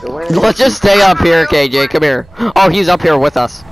So Let's just stay up here, KJ. Come here. Oh, he's up here with us.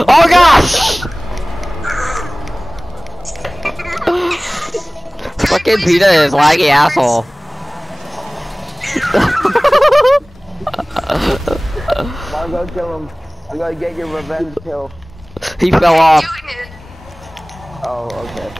Oh gosh! Fucking Peter is laggy asshole. I'm gonna kill him. I'm gonna get your revenge kill. he fell off. Do it. Oh, okay.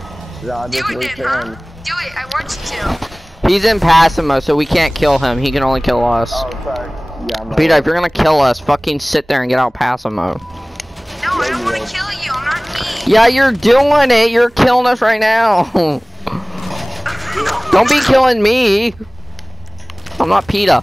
So I'll Do just it, wait then, huh? Do it. I want you to. He's in passive mode, so we can't kill him. He can only kill us. Oh. Yeah, I'm if you're gonna kill us, fucking sit there and get out passive mode. No, I don't want to kill you. I'm not mean. Yeah, you're doing it. You're killing us right now. Don't be killing me. I'm not PETA.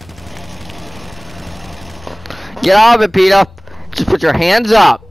Get out of it, PETA. Just put your hands up.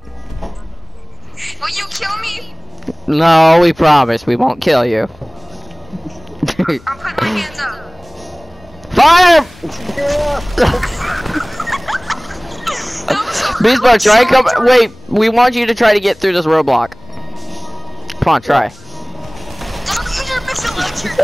Will you kill me? No, we promise we won't kill you. I'm putting my hands up. Fire! I'm sorry. Beast Mode, try and come. Wait, we want you to try to get through this roadblock. Come on, try. Don't you're missing lecture.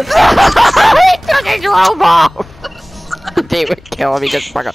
he took his robe off. David, kill him. He just fuck up.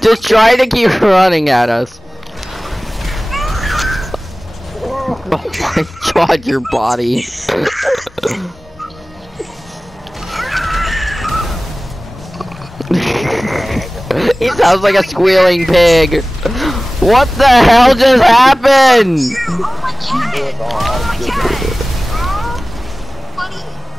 Just try to keep running at us. Oh my god, your body. He sounds like a squealing pig. What the hell just happened? Oh.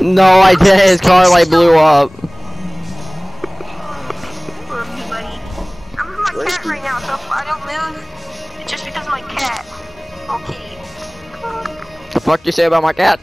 No, I did. His car light blew up. Buddy. I'm with my cat right now, so I don't move, just because of my cat. Okay. The fuck you say about my cat?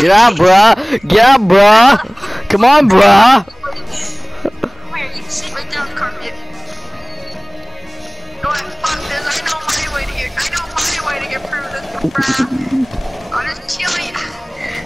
Get out, bruh. Get out, bruh. Come on, bruh. Come here, you can sit right down the carpet. Go ahead, fuck this. I know my way to get. I know my way to get through this, bruh. I'll just chill it.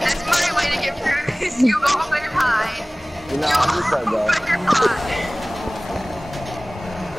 That's my way to get through this. You go up and hide. You know, You I'm just go gonna go. up and hide.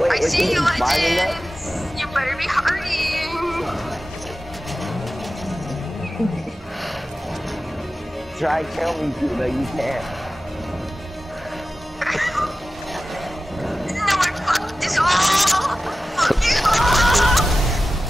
Wait, I see you, smiling at- You better be hurting. Try and kill me, Peter. You can't.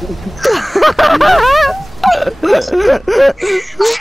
I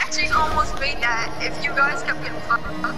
actually almost made that if you guys kept getting fucked up.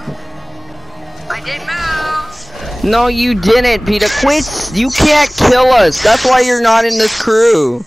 I did move. No, you didn't, Peter. Quit. You can't kill us. That's why you're not in this crew.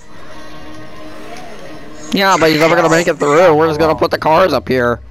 Yeah, but he's never gonna make it through. We're just gonna put the cars up here.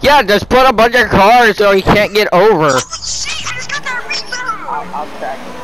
Yeah, just put a bunch of cars so he can't get over. Holy shit, I just got that rebound! I'll, I'll track it.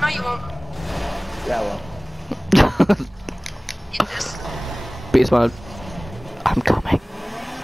No, you won't. Yeah, well. Get this. Beast mode. I'm coming.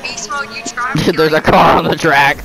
Beast mode, you try. There's a car on the track.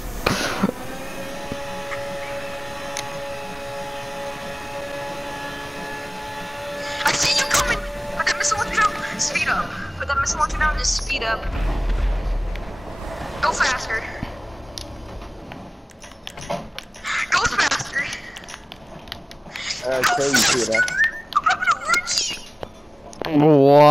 What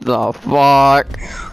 the fuck?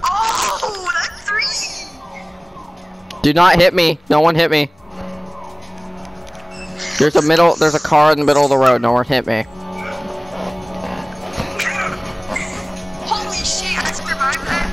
Oh, that's three. Do not hit me. No one hit me. There's a middle. There's a car in the middle of the road. No one hit me. Holy shit, I survived that.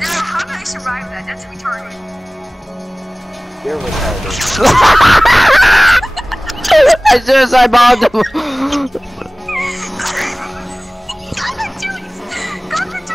No, how did I survive that? That's retarded. You're retarded. I suicide bombed him. God, that dude's, God, that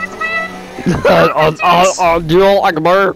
dude's. I'll, I'll, I'll do it like a bird.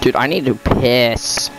Dude, I need to piss.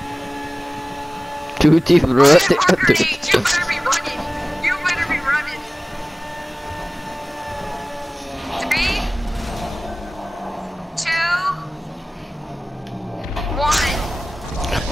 Tutti Fire frutti.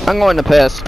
I'm going to piss.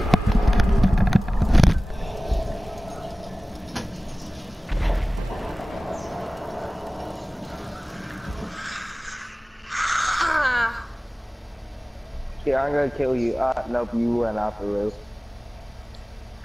Yeah, I'm gonna kill you. Uh, nope, you ran off the roof.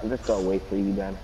I'm just gonna wait for you then.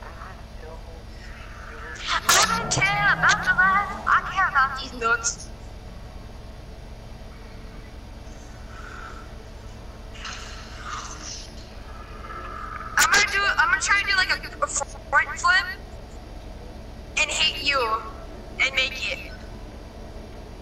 I don't care about the land. I care about these nuts.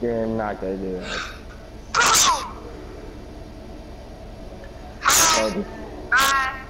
You're not gonna do that. Boom! Hi. just Bye.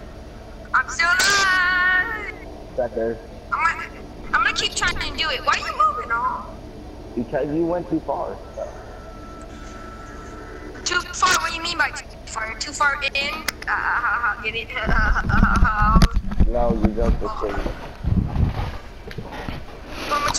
I'm still alive. sucker. I'm gonna, I'm gonna keep trying to do it. Why are you moving on? Because you went too far. Too far? What do you mean by too far? Too far in? Uh, get it? No, you jumped the city.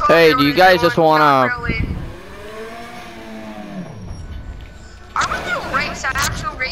Hey, do you guys just wanna-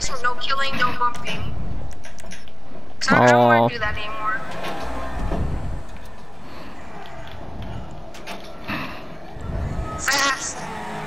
actual with no killing, no bumping. Cause I don't want to do that anymore. Fast.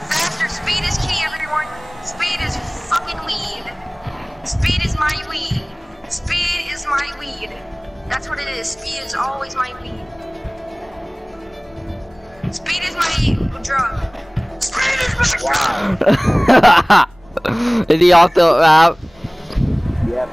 Faster. Speed is key, everyone. Speed is fucking weed. Speed is my weed. Speed is my weed. That's what it is. Speed is always my weed. Speed is my drug. Speed is my drug. Is he off the map? Yep.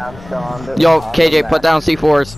I'm still on the. Yo, on the KJ, put down C4s.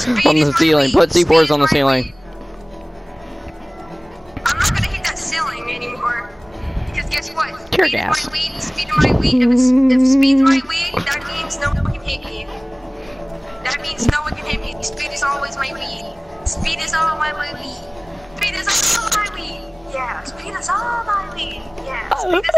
Speed on the ceiling. weed. Put C4s is on the ceiling. I'm not gonna hit that ceiling anymore. Because guess what? Tear speed gas. Is my weed. Speed of my weed. If, if speed's my weed, that means no one can hit me. That means no one can hit me. Speed is always my weed. Speed is all my weed. Speed is all my weed. Yeah, speed is all my weed. Yeah, speed is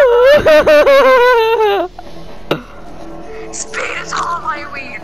all, speed is all my weed.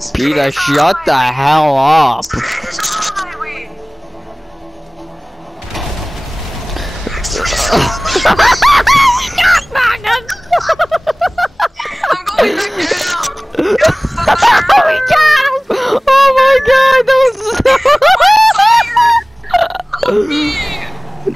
Speed Peter, is shut the weed. hell up. Speed is all my weed. I'm going back down. we got him! Oh my god, that Help me. was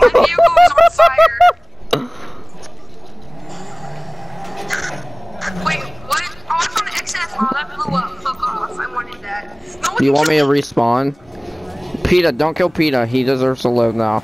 My vehicle is on fire. Wait, what? Oh, it's on the XF. Oh, that blew up. Fuck off. I wanted that. No one Do you can want me to respawn? Peter, don't kill Peter. He deserves to live now.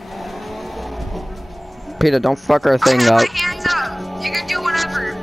Peter, don't fuck our thing up. hands up. You can do whatever.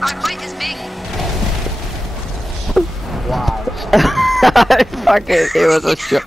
My plate is big. Wow. fuck it, it was a shot.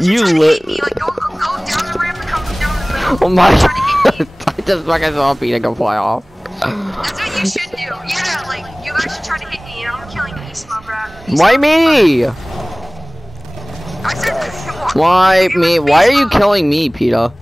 You lit. me, Like, go, go, go down the ramp and come down the middle. Oh my god. I just fucking saw Peter go fly off. That's what you should do. Why me? Why me? Why are you killing me, Peter?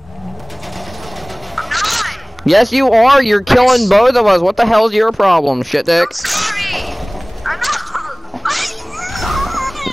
Yes, you are. You're killing both of us. What the hell's your problem, shit dick? Sorry. I'm not.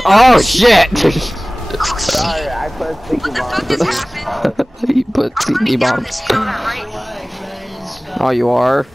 Oh shit! oh shit. Sorry, I put sticky What the fuck bomb. just happened? you put I'm CD bombs. this, you know that, right? Oh, you are.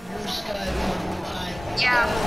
Yeah.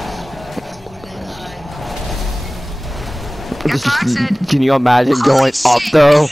Can you imagine Holy going up though?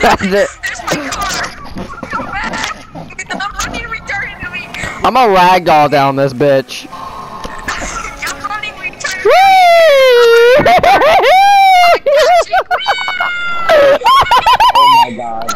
That's it. There's my car. Come back. I'm running retarded to a ragdoll down this bitch. I'm running retarded. Oh my god.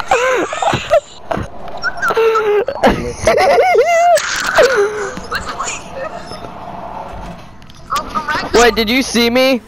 Wait, did you see me?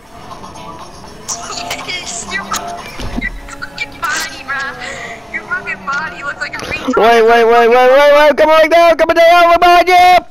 Looks like a retard. Wait, wait, wait, wait, wait, wait! Come on down, come on down, behind you!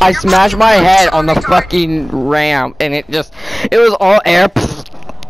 I smashed my head on the fucking ramp, and it just, it was all air,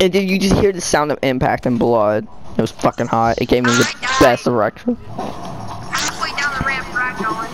and then you just hear the sound of impact and blood. It was fucking hot. It gave me the oh best erection. Halfway down the ramp, ragdolling.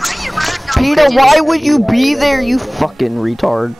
How you ragdolling? Peter, why would you be there, you fucking retard?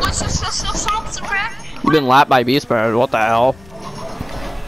What's this? This this smoke some crack? You've been lapped by beast mode. What the hell?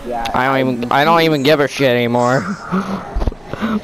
Yeah. I don't even. I don't even give a shit anymore. Go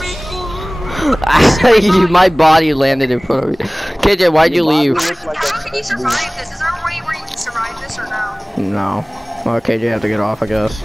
big boy. you, my body landed in front of you. KJ, why'd you leave? looks like can you survive this? Is there a way where you can survive this or no? No. Well, KJ have to get off, I guess.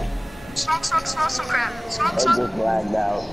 Smoke, smoke, smoke some crap. Smoke, I smoke. just lagged out.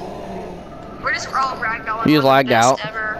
We're just all ragdoll. You lagged out? Ever.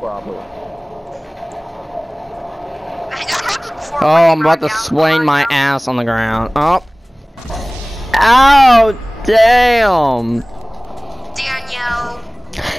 Probably. Oh, I'm about to swain my ass on the ground. Oh. Ow, damn. Danielle.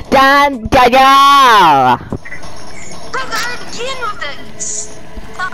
Dan, da, da. Go ahead again with it. Stop.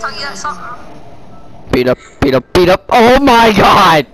Tell you that something. Beat up, beat up, beat up. Oh my god.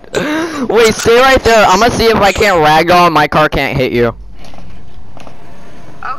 Wait, stay right there. I'm gonna see if I can't ragdoll and my car can't hit you.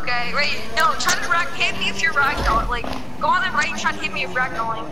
Okay, right. No, try to rag. Hit me if you're ragdolling. Like, go on the right and try to hit me if ragdolling.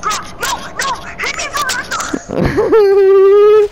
Bro, no, no, hit me if you're ragdolling.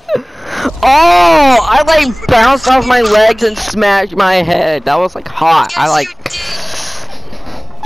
oh, I like bounced off my legs and smashed my head. That was like hot. Yes, I like.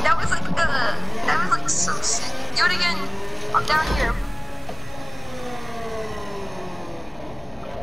That was like, uh, that was like so sick. Do it again. I'm down here.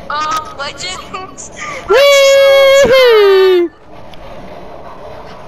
Um, legends. Whee!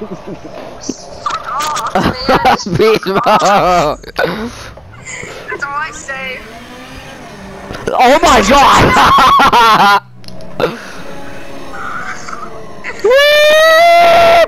Fuck off, man. Beast mode. That's all I say. Oh my god! Whee!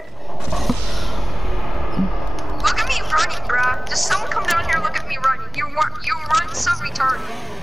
Look at me running, bruh. Just someone come down here look at me running. You run, you run so retarded.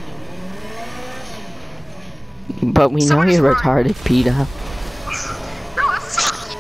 but we know you're retarded, Peter. No, fuck you.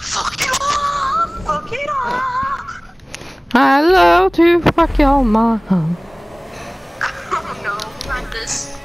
Fuck it off! Fuck it off! I love to fuck your mom. Oh no, not this.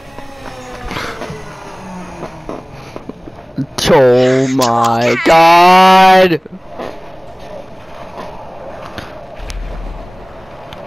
Oh my god!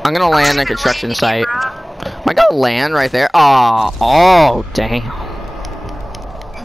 I'm gonna land in a construction site. Am I gonna land right there? Oh, oh, damn.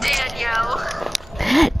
Danielle.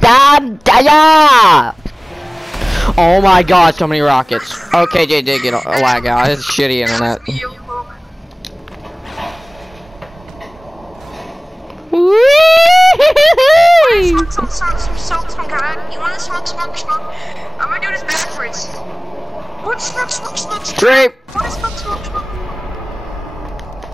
Damn, damn! Oh my god, so many rockets. Okay, Jay did get a, lag out. It's shitty internet. Smoke?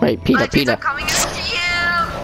Wait, Peta, Legends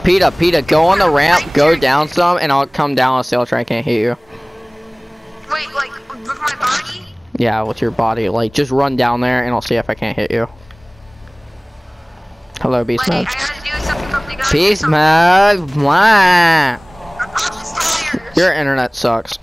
are Peta. coming after you. Peta, Peta, go on the ramp, go down some, and I'll come down a sail train, I can't hit you. Wait, like with my body? Yeah, with your body. Like, just run down there, and I'll see if I can't hit you. Hello, Beast Like, Mode. I gotta do something. something, gotta do Beast. Mode! Mwah. I'm just tired. Your internet sucks.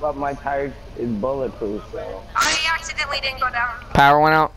But my tire is bulletproof, so. I accidentally didn't go down. Power went out?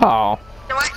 Oh. You know what?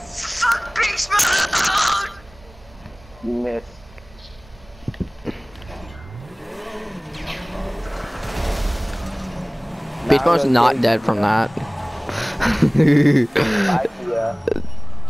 Fuck beast mode! You missed. Beast Now not dead from that. I,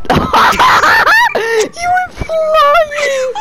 you were flying!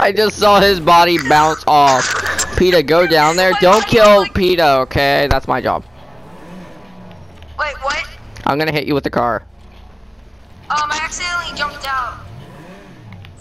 I just saw his body bounce off. Peta, go down there. Don't kill Peta, okay? That's my job. Wait, what? I'm gonna hit you with the car. Um, I accidentally jumped out.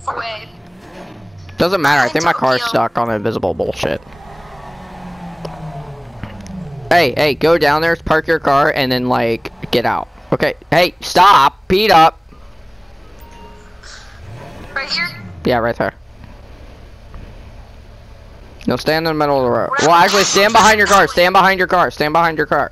Away. Doesn't matter. I think my car's stuck on invisible bullshit. Hey, hey, go down there, park your car, and then like get out. Okay. Hey, stop. Pete up. Right here? Yeah, right there. No, stand in the middle of the road. Well, actually, stand behind your car. Stand behind your car. Stand behind your car.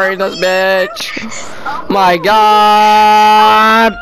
Patrick this bitch. My God.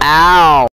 Ow.